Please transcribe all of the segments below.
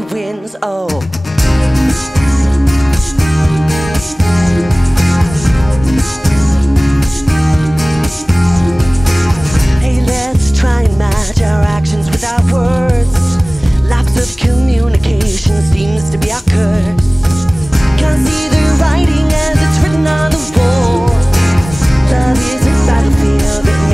wins. Oh.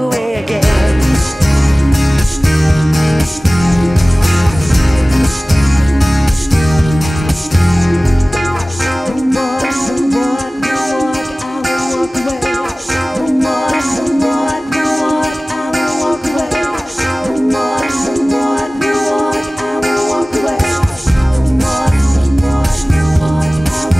away again.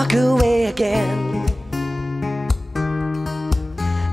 walk away again.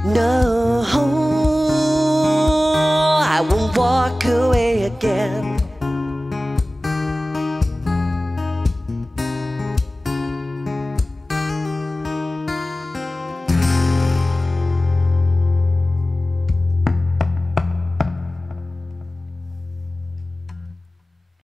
No, I won't walk away again.